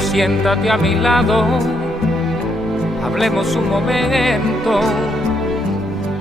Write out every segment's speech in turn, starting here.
siéntate a mi lado, hablemos un momento.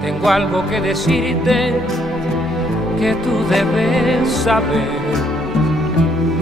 Tengo algo que decirte que tú debes saber.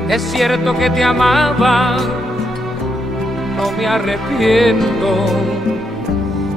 Es cierto que te amaba, no me arrepiento,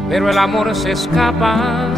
pero el amor se escapa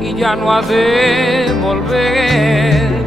y ya no ha de volver.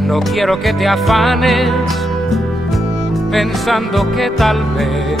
No quiero que te afanes pensando que tal vez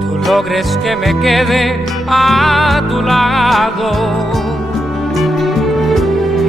tú logres que me quede a tu lado.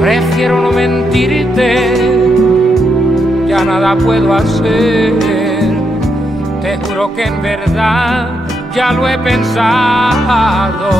Prefiero no mentirte, ya nada puedo hacer. Te juro que en verdad ya lo he pensado.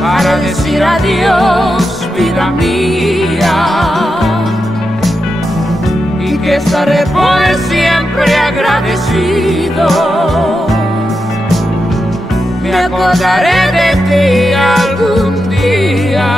Para decir adiós, vida mía que estaré por siempre agradecido. Me acordaré de ti algún día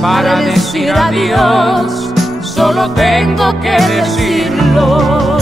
para decir adiós, solo tengo que decirlo.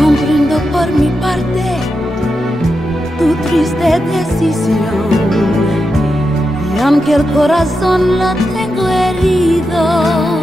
Comprendo por mi parte tu triste decisión y aunque el corazón lo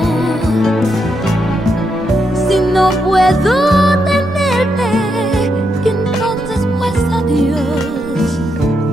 si no puedo tenerte, entonces pues adiós.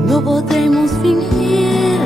No podremos fingir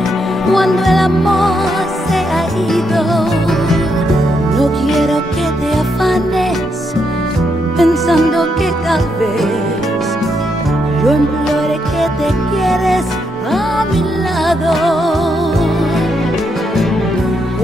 cuando el amor se ha ido.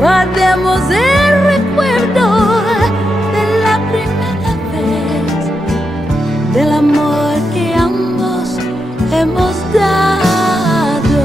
Guardemos el recuerdo de la primera vez, del amor que ambos hemos dado.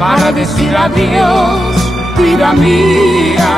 Para decir adiós, vida mía,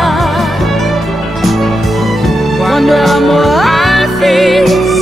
cuando el amor al fin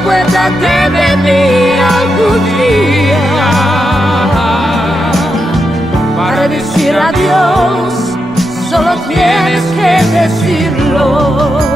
acuérdate de mí algún día para decir adiós, solo tienes que decirlo.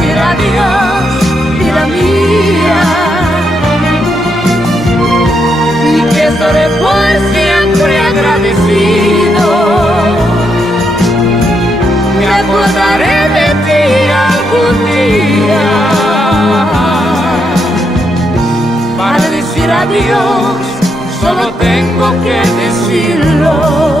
Tengo que decirlo.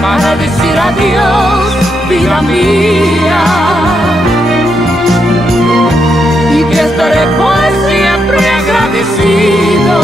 Para decir adiós, vida mía. Y que estaré por siempre agradecido.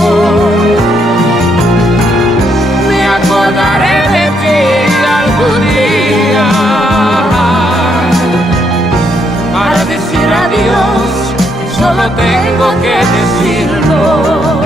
Me acordaré de ti algún día. Para decir adiós solo tengo que decirlo.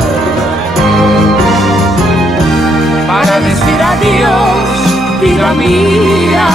Para decir adiós, vida mía.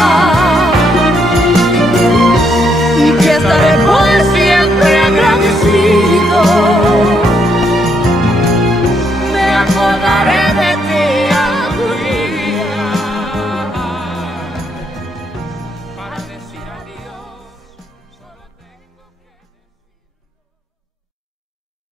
Y que estaré